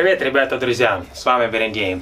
Привет, ребята, друзья! С вами Берендей.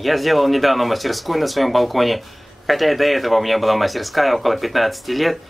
Я сделал недавно мастерскую на своем балконе, хотя и до этого у меня была мастерская около 15 лет.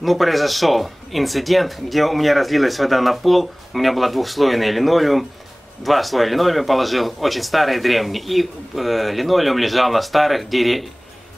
Ну, произошел инцидент, где у меня разлилась вода на пол, у меня была двухслойный линолеум, два слоя линолеума положил, очень старый, древний, и э, линолеум лежал на старых дере...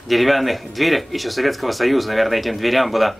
деревянных дверях еще Советского Союза, наверное, этим дверям было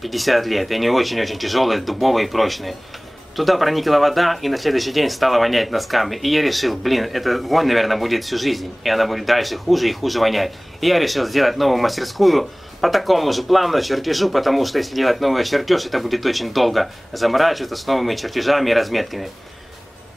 50 лет, и они очень-очень тяжелые, дубовые и прочные. Туда проникла вода, и на следующий день стала вонять носками. И я решил, блин, эта вонь, наверное, будет всю жизнь. И она будет дальше хуже и хуже вонять. И я решил сделать новую мастерскую по такому же плану чертежу, потому что если делать новый чертеж, это будет очень долго заморачиваться с новыми чертежами и разметками.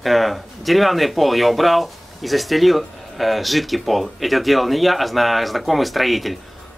Э, деревянный пол я убрал и застелил э, жидкий пол. Это делал не я, а знакомый строитель.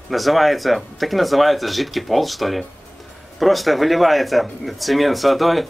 Называется, так и называется жидкий пол, что ли. Просто выливается цемент с водой,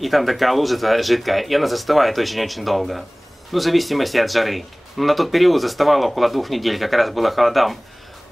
и там такая лужица жидкая, и она застывает очень-очень долго. Ну, в зависимости от жары. Но на тот период заставало около двух недель, как раз было холодам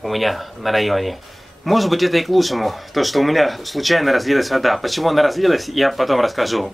у меня на районе. Может быть это и к лучшему, то что у меня случайно разлилась вода. Почему она разлилась, я потом расскажу,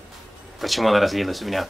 почему она разлилась у меня.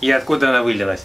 И откуда она вылилась.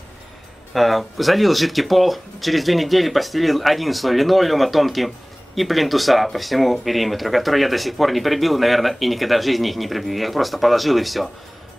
А, залил жидкий пол, через две недели постелил один слой линолеума тонкий, и плинтуса по всему периметру, которые я до сих пор не прибил, наверное, и никогда в жизни их не прибью. Я их просто положил и все.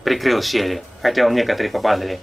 Прикрыл щели, хотя некоторые попадали.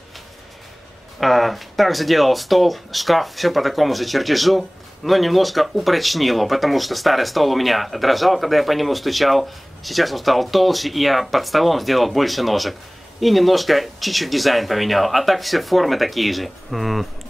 А, также делал стол, шкаф, все по такому же чертежу, но немножко упрочнил потому что старый стол у меня дрожал, когда я по нему стучал. Сейчас он стал толще, и я под столом сделал больше ножек. И немножко, чуть-чуть дизайн поменял. А так все формы такие же.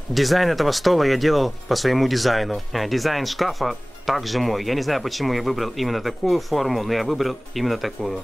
Дизайн этого стола я делал по своему дизайну. Э, дизайн шкафа также мой. Я не знаю, почему я выбрал именно такую форму, но я выбрал именно такую.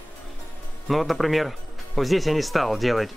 Ну вот, например, вот здесь я не стал делать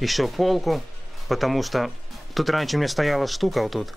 еще полку, потому что тут раньше у меня стояла штука вот тут,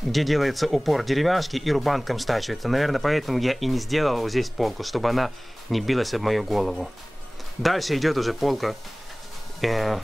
где делается упор деревяшки и рубанком стачивается. Наверное, поэтому я и не сделал вот здесь полку, чтобы она не билась об мою голову. Дальше идет уже полка э,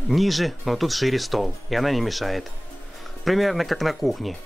ниже, но тут шире стол, и она не мешает. Примерно как на кухне.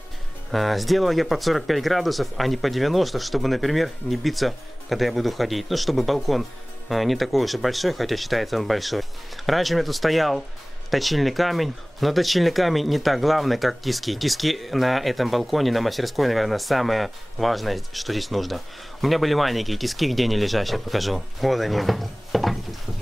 А, сделал я под 45 градусов, а не по 90, чтобы, например, не биться, когда я буду ходить. Ну, чтобы балкон а, не такой уж и большой, хотя считается он большой. Раньше у меня тут стоял точильный камень, но точильный камень не так главный, как тиски. Тиски на этом балконе, на мастерской, наверное, самое важное, что здесь нужно. У меня были маленькие тиски, где они лежат, сейчас покажу. Вот они.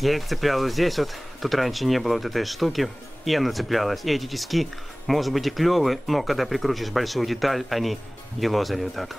Я их цеплял вот здесь вот, тут раньше не было вот этой штуки, и она цеплялась. И эти тиски, может быть и клевые, но когда прикрутишь большую деталь, они елозали вот так.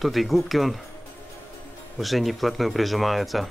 Тут и губки он уже не вплотную прижимаются.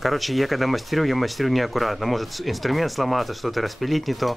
Короче, я когда мастерю, я мастерю неаккуратно. Может инструмент сломаться, что-то распилить не то.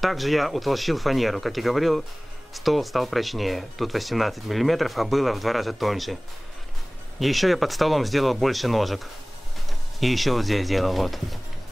Также я утолщил фанеру. Как и говорил, стол стал прочнее. Тут 18 мм, а было в два раза тоньше. Еще я под столом сделал больше ножек. И еще вот здесь сделал, вот.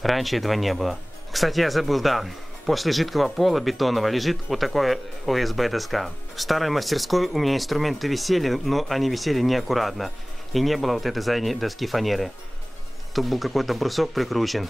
Раньше этого не было. Кстати, я забыл, да. После жидкого пола бетонного лежит вот такая ОСБ доска. В старой мастерской у меня инструменты висели, но они висели неаккуратно. И не было вот этой задней доски фанеры. Тут был какой-то брусок прикручен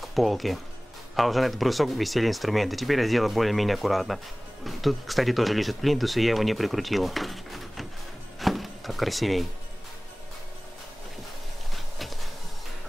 к полке. А уже на этот брусок висели инструменты. Теперь я сделал более-менее аккуратно. Тут, кстати, тоже лежит плинтус, и я его не прикрутил. Так красивей.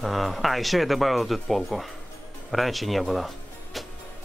А, а еще я добавил тут полку раньше не было.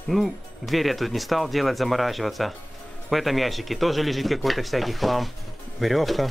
Ну, дверь я тут не стал делать, заморачиваться. В этом ящике тоже лежит какой-то всякий хлам. Веревка.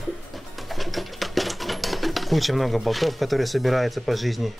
Куча много болтов, которые собираются по жизни.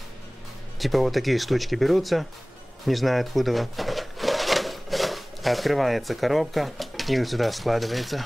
Типа вот такие штучки берутся. Не знаю откуда. Открывается коробка и вот сюда складывается.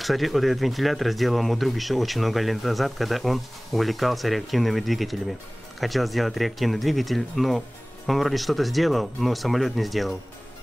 Кстати, вот этот вентилятор сделал мой друг еще очень много лет назад, когда он увлекался реактивными двигателями хотел сделать реактивный двигатель, но он вроде что-то сделал, но самолет не сделал.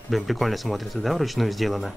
Блин, прикольно смотрится, да, вручную сделано.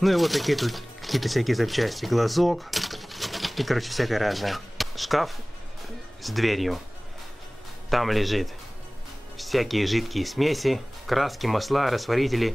Ну и вот такие тут какие-то всякие запчасти. Глазок и, короче, всякое разное. Шкаф с дверью. Там лежит всякие жидкие смеси, краски, масла, растворители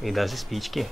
и даже спички.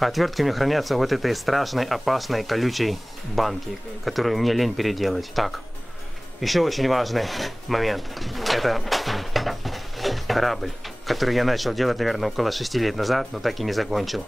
Отвертки у меня хранятся вот этой страшной, опасной, колючей банки, которую мне лень переделать. Так, еще очень важный момент. Это корабль, который я начал делать, наверное, около 6 лет назад, но так и не закончил.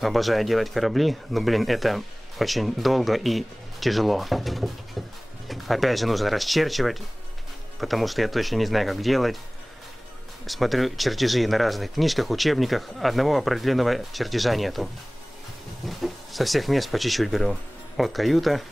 Обожаю делать корабли, но, блин, это очень долго и тяжело. Опять же нужно расчерчивать, потому что я точно не знаю, как делать. Смотрю чертежи на разных книжках, учебниках. Одного определенного чертежа нету. Со всех мест по чуть-чуть беру. Вот каюта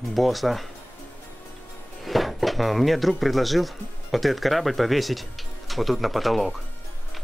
босса. А, мне друг предложил вот этот корабль повесить вот тут на потолок.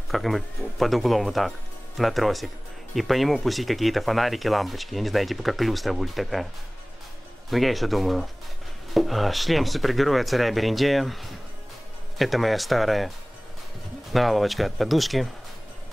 Как-нибудь под углом вот так, на тросик. И по нему пустить какие-то фонарики, лампочки. Я не знаю, типа как люстра будет такая. Ну я еще думаю. А, шлем супергероя царя Берендея. Это моя старая наловочка от подушки,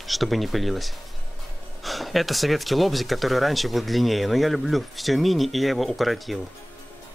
чтобы не пылилась. Это советский лобзик, который раньше был длиннее, но я люблю все мини и я его укоротил.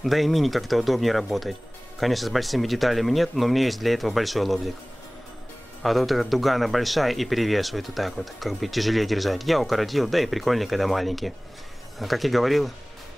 Да и мини как-то удобнее работать. Конечно, с большими деталями нет, но у меня есть для этого большой лобзик. А то вот эта дуга, она большая и перевешивает вот так вот, как бы тяжелее держать. Я укоротил, да и прикольнее, когда маленький. Как я говорил,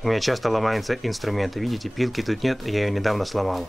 у меня часто ломаются инструменты. Видите, пилки тут нет, я ее недавно сломал.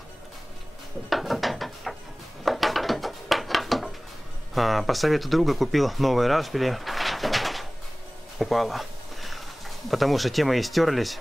А, по совету друга купил новые распили. Упала. Потому что те мои стерлись.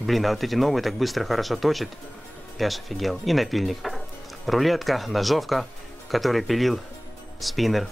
Блин, а вот эти новые так быстро хорошо точат. Я аж офигел. И напильник. Рулетка, ножовка, который пилил спиннер.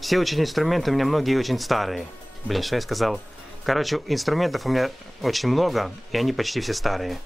Все очень инструменты у меня многие очень старые. Блин, что я сказал? Короче, инструментов у меня очень много, и они почти все старые.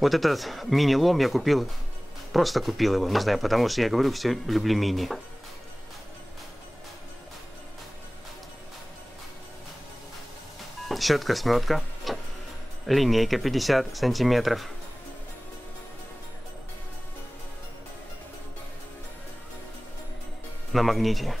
Вот этот мини-лом я купил, просто купил его, не знаю, потому что я говорю, все люблю мини. Щетка-сметка, линейка 50 сантиметров. На магните.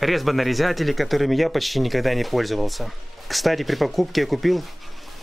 резьбонарезатели, которыми я почти никогда не пользовался. Кстати, при покупке я купил,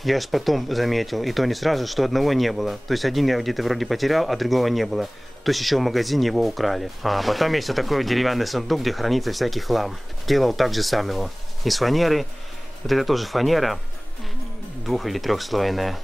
я аж потом заметил, и то не сразу, что одного не было. То есть один я где-то вроде потерял, а другого не было. То есть еще в магазине его украли. А потом есть вот такой деревянный сундук, где хранится всякий хлам. Делал также сам его. Из фанеры. Вот это тоже фанера. Двух- или трехслойная.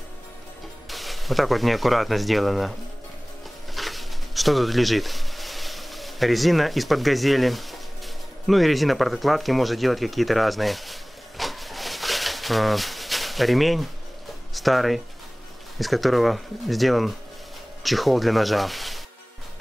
Вот так вот неаккуратно сделано. Что тут лежит? Резина из-под газели. Ну и резина протокладки можно делать какие-то разные. Ремень старый, из которого сделан чехол для ножа.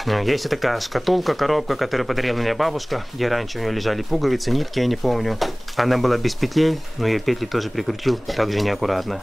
А, есть и такая шкатулка, коробка, которую подарила мне бабушка, где раньше у нее лежали пуговицы, нитки, я не помню. Она была без петлей, но я петли тоже прикрутил также неаккуратно.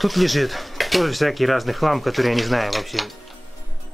Тут лежит тоже всякий разный хлам, который я не знаю вообще.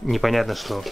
Непонятно что.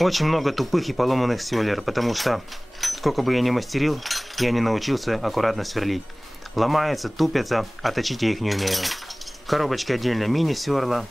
Очень много тупых и поломанных сверлер, потому что сколько бы я ни мастерил, я не научился аккуратно сверлить. Ломаются, тупятся, а точить я их не умею. Коробочки отдельно мини-сверла,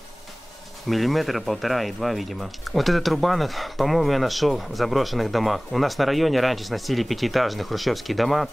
миллиметра, полтора и два, видимо. Вот этот рубанок, по-моему, я нашел в заброшенных домах. У нас на районе раньше сносили пятиэтажные хрущевские дома.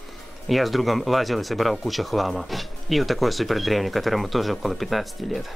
Я с другом лазил и собирал кучу хлама. И вот такой супер древний, которому тоже около 15 лет.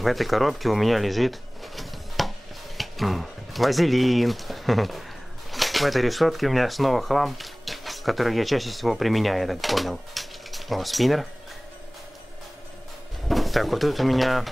В этой коробке у меня лежит Вазелин. В этой решетке у меня снова хлам, который я чаще всего применяю, я так понял. О, спиннер. Так, вот тут у меня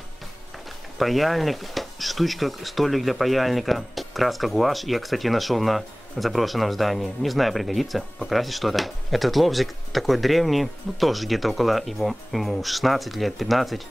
паяльник, штучка, столик для паяльника, краска гуашь. Я, кстати, нашел на заброшенном здании. Не знаю, пригодится, покрасить что-то. Этот лобзик такой древний, ну, тоже где-то около его, ему 16 лет, 15.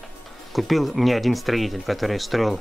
Купил мне один строитель, который строил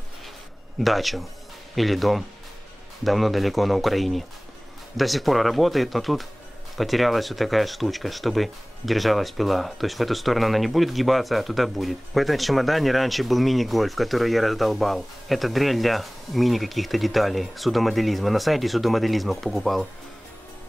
дачу или дом давно далеко на Украине. До сих пор работает, но тут потерялась вот такая штучка, чтобы держалась пила. То есть в эту сторону она не будет гибаться, а туда будет. В этом чемодане раньше был мини-гольф, который я раздолбал. Это дрель для мини каких-то деталей, судомоделизма. На сайте судомоделизма покупал.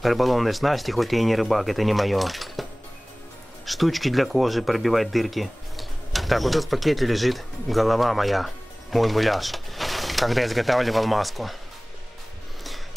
Рыболовные снасти, хоть я и не рыбак, это не мое. Штучки для кожи, пробивать дырки. Так, вот тут в пакете лежит голова моя, мой муляж, когда изготавливал маску.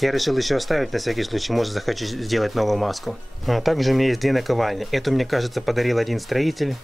Я решил еще оставить на всякий случай, может захочу сделать новую маску. А также у меня есть две наковальни. Эту, мне кажется, подарил один строитель.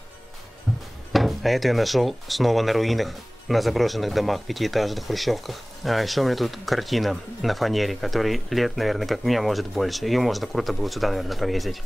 А эту я нашел снова на руинах, на заброшенных домах, пятиэтажных хрущевках. А еще у меня тут картина на фанере, которой лет, наверное, как меня, может больше. Ее можно круто было сюда, наверное, повесить.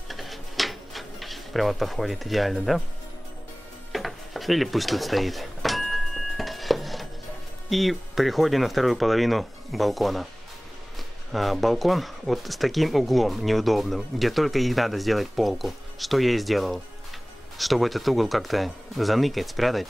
Прям вот подходит идеально, да? Или пусть тут стоит. И переходим на вторую половину балкона. А, балкон вот с таким углом неудобным, где только и надо сделать полку. Что я и сделал. Чтобы этот угол как-то заныкать, спрятать.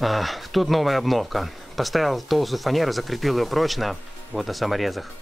А, тут новая обновка. Поставил толстую фанеру, закрепил ее прочно, вот на саморезах.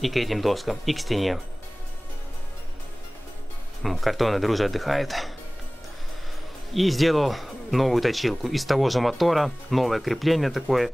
И к этим доскам, и к стене. Картонная дружа отдыхает. И сделал новую точилку из того же мотора, новое крепление такое.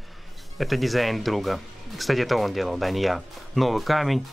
Это дизайн друга. Кстати, это он делал, да, не я. Новый камень.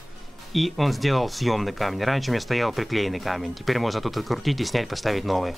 И он сделал съемный камень. Раньше у меня стоял приклеенный камень. Теперь можно тут открутить и снять, поставить новый.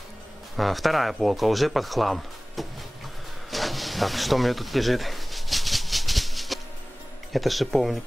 А, вторая полка уже под хлам. Так, что у меня тут лежит? Это шиповник.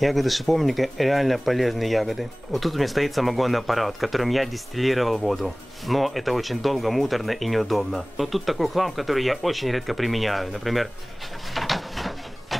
Ягоды шиповника реально полезные ягоды. Вот тут у меня стоит самогонный аппарат, которым я дистиллировал воду. Но это очень долго, муторно и неудобно. Но тут такой хлам, который я очень редко применяю. Например,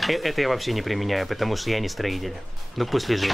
э, это я вообще не применяю, потому что я не строитель. Ну пусть лежит.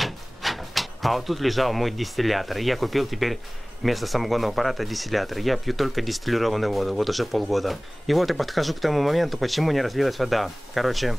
А вот тут лежал мой дистиллятор. Я купил теперь вместо самогонного аппарата дистиллятор. Я пью только дистиллированную воду, вот уже полгода. И вот я подхожу к тому моменту, почему не разлилась вода. Короче,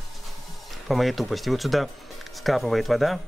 по моей тупости. Вот сюда скапывает вода,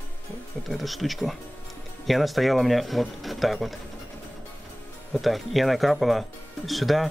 вот эту штучку, и она стояла у меня вот так вот. Вот так. И она капала сюда,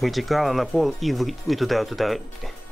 вытекала на пол и, вы, и туда, туда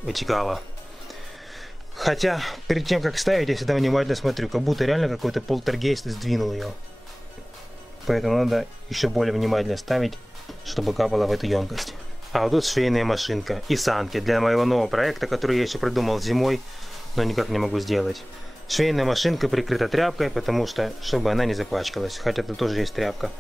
вытекала. Хотя, перед тем, как ставить, я всегда внимательно смотрю, как будто реально какой-то полтергейст сдвинул ее. Поэтому надо еще более внимательно ставить, чтобы капала в эту емкость. А вот тут швейная машинка и санки для моего нового проекта, который я еще придумал зимой, но никак не могу сделать. Швейная машинка прикрыта тряпкой, потому что, чтобы она не запачкалась, хотя тут тоже есть тряпка.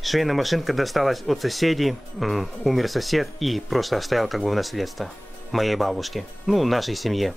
Швейная машинка досталась от соседей, умер сосед и просто оставил как бы в наследство моей бабушке, ну, нашей семье.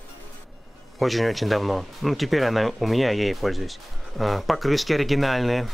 Очень-очень давно. Ну, теперь она у меня, я ей пользуюсь. А, покрышки оригинальные.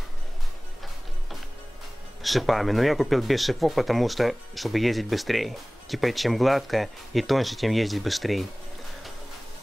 Шипами. Но я купил без шипов, потому что, чтобы ездить быстрее. Типа, чем гладкая и тоньше, тем ездить быстрее.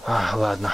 А, ладно.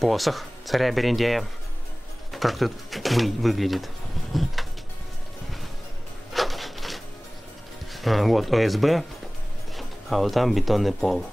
Посох царя Берендея. Как тут вы, выглядит. А, вот ОСБ, а вот там бетонный пол.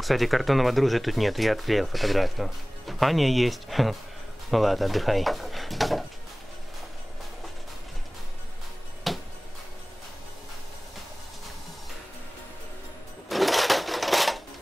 Кстати, картонного дружи тут нет, я отклеил фотографию. Аня есть. Ну ладно, отдыхай.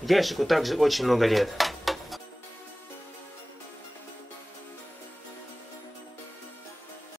Ящику также очень много лет.